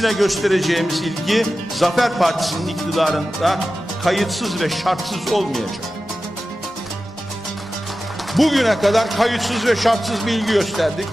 Filistin'e göstereceğimiz ilgi Zafer Partisi'nin iktidarında kayıtsız ve şartsız olmayacak. Bugüne kadar kayıtsız ve şartsız bir ilgi gösterdik,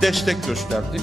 destek gösterdik.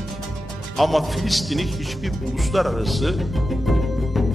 Ama Filistin'i hiçbir uluslararası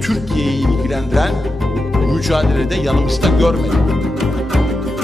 Türkiye'yi ilgilendiren mücadelede yanımızda görmedik.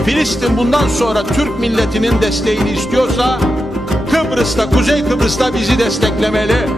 Filistin bundan sonra Türk milletinin desteğini istiyorsa Kıbrıs'ta, Kuzey Kıbrıs'ta bizi desteklemeli.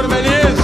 Görmeliyiz.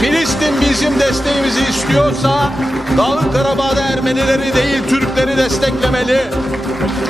Filistin bizim desteğimizi istiyorsa Dağlık Karabağ'da Ermenileri değil Türkleri desteklemeli.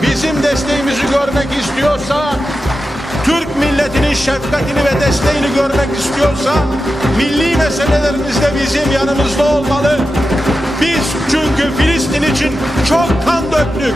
Bizim desteğimizi görmek istiyorsa Türk milletinin şefkatini ve desteğini görmek istiyorsa milli meselelerimizde bizim yanımızda olmalı. Biz çünkü Filistin için çok kan döktük.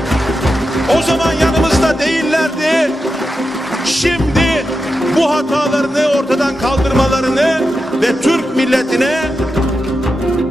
O zaman yanımızda değillerdi. Şimdi bu hatalarını ortadan ve Türk milletine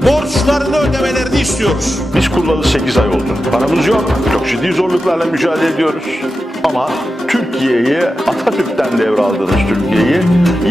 borçlarını ödemelerini istiyoruz. Biz kurulalı 8 ay oldu. Paramız yok. Çok ciddi zorluklarla mücadele ediyoruz. Ama Türkiye'yi Atatürk'ten devraldığımız Türkiye'yi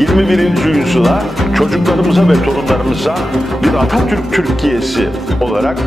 21. yüzyıla çocuklarımıza ve torunlarımıza bir Atatürk Türkiye'si olarak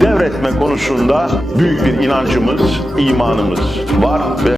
devretme konusunda büyük bir inancımız, imanımız var ve